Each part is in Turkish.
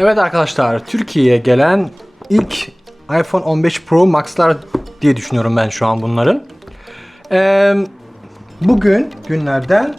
Evet arkadaşlar, Türkiye'ye gelen ilk iPhone 15 Pro Max'lar diye düşünüyorum ben şu an bunların. Ee, bugün günlerden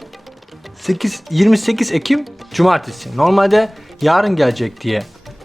8 28 Ekim Cumartesi. Normalde yarın gelecek diye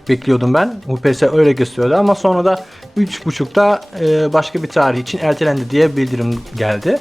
bekliyordum ben. UPS öyle gösteriyordu ama sonra da 3.30'da e, başka bir tarih için ertelendi diye bildirim geldi.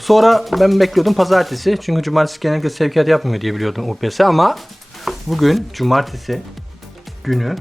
Sonra ben bekliyordum pazartesi. Çünkü cumartesi genellikle sevkiyat yapmıyor diye biliyordum UPS ama bugün cumartesi günü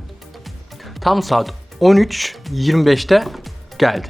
tam saat 13.25'te geldi.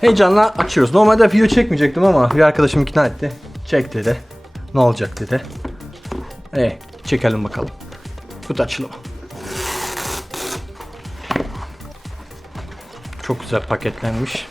Heyecanla açıyoruz. Normalde video çekmeyecektim ama bir arkadaşım ikna etti. Çek dedi. Ne olacak dedi. E çekelim bakalım. Kutu açılımı. Çok güzel paketlenmiş.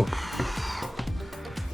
Uf.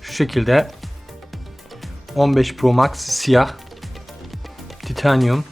Şu şekilde 15 Pro Max siyah titanium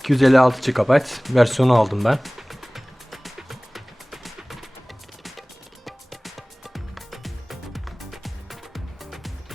256 GB versiyonu aldım ben.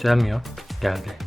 Gelmiyor. Geldi.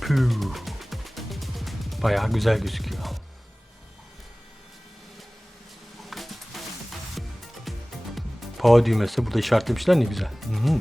Püh. Bayağı güzel gözüküyor. Power düğmesi burada işaretlemişler ne güzel. Hı.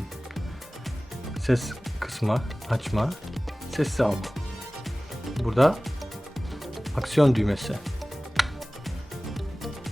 Ses kısma, açma, sessiz alma. Burada aksiyon düğmesi.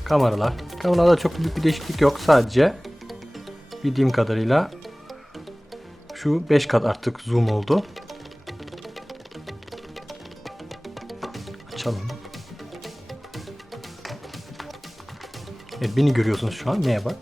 Kameralar. Kameralarda çok büyük bir değişiklik yok. Sadece bildiğim kadarıyla şu 5 kat artık zoom oldu. Açalım. Evet beni görüyorsunuz şu an. Neye bak.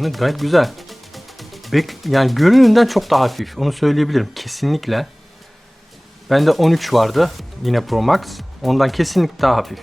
Evet, gayet güzel. Bek yani görünümden çok daha hafif. Onu söyleyebilirim. Kesinlikle. Bende 13 vardı. Yine Pro Max. Ondan kesinlikle daha hafif.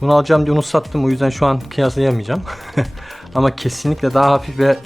Bunu alacağım diye onu sattım. O yüzden şu an kıyaslayamayacağım. Ama kesinlikle daha hafif ve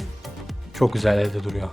çok güzel elde duruyor.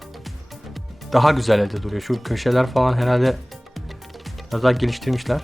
Daha güzel elde duruyor. Şu köşeler falan herhalde biraz daha geliştirmişler.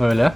Öyle.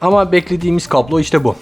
Ama beklediğimiz kablo işte bu.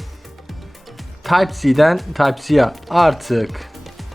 Type-C'den Type-C'ye artık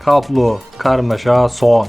kablo karmaşa son.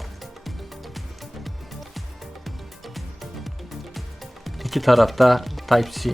İki tarafta Type-C.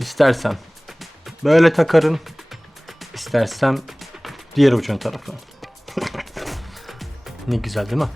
İstersem böyle takarım. İstersem diğer ucun tarafı. ne güzel değil mi?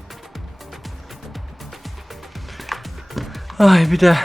Ay bir de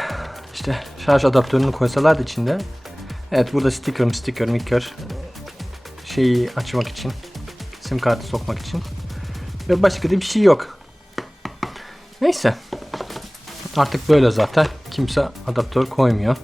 işte şarj adaptörünü koysalardı içinde. Evet burada sticker sticker micker şeyi açmak için sim kartı sokmak için ve başka da bir şey yok. Neyse. Artık böyle zaten. Kimse adaptör koymuyor.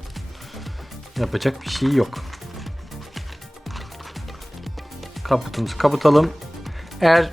Yapacak bir şey yok. Kaputumuzu kapatalım. Eğer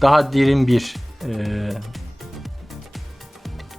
daha derin bir e,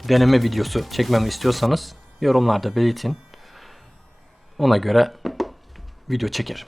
deneme videosu çekmemi istiyorsanız yorumlarda belirtin. Ona göre video çekerim.